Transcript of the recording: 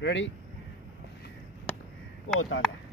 Ready? Go, tala.